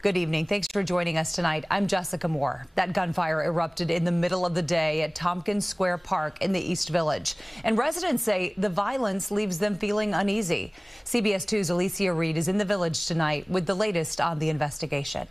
Good evening. Thanks for joining us tonight. I'm Jessica Moore. That gunfire erupted in the middle of the day at Tompkins Square Park in the East Village. And residents say the violence leaves them feeling uneasy. CBS 2's Alecia Reid is in the village tonight with the latest on the investigation.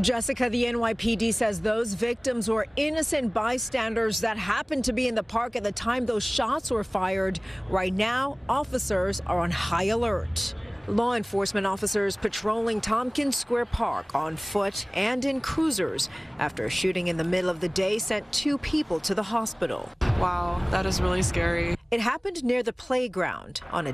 Jessica, the NYPD says those victims were innocent bystanders that happened to be in the park at the time those shots were fired. Right now, officers are on high alert. Law enforcement officers patrolling Tompkins Square Park on foot and in cruisers after a shooting in the middle of the day sent two people to the hospital. Wow, that is really scary. It happened near the playground on a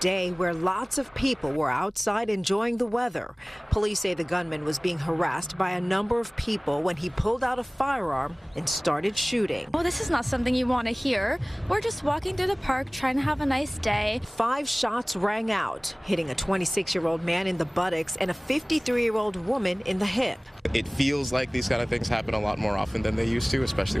day where lots of people were outside enjoying the weather. Police say the gunman was being harassed by a number of people when he pulled out a firearm and started shooting. Well, this is not something you want to hear. We're just walking through the park trying to have a nice day. Five shots rang out, hitting a 26 year old man in the buttocks and a 53 year old woman in the hip. It feels like these kind of things happen a lot more often than they used to, especially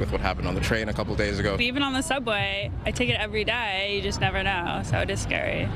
with what happened on the train a couple days ago. Even on the subway, I take it every day. You just never know, so it is scary.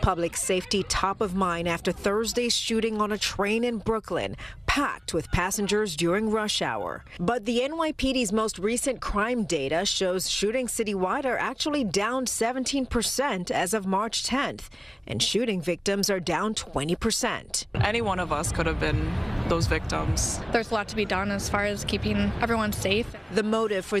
Public safety top of mind after Thursday's shooting on a train in Brooklyn, packed with passengers during rush hour. But the NYPD's most recent crime data shows shootings citywide are actually down 17% as of March 10th, and shooting victims are down 20%. Any one of us could have been those victims. There's a lot to be done as far as keeping everyone safe. The motive for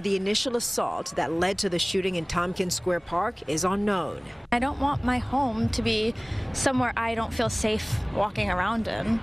the initial assault that led to the shooting in Tompkins Square Park is unknown. I don't want my home to be somewhere I don't feel safe walking around in,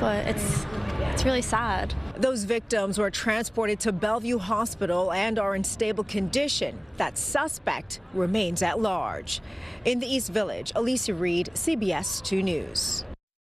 but it's it's really sad. Those victims were transported to Bellevue Hospital and are in stable condition. That suspect remains at large. In the East Village, Alecia Reid, CBS 2 News.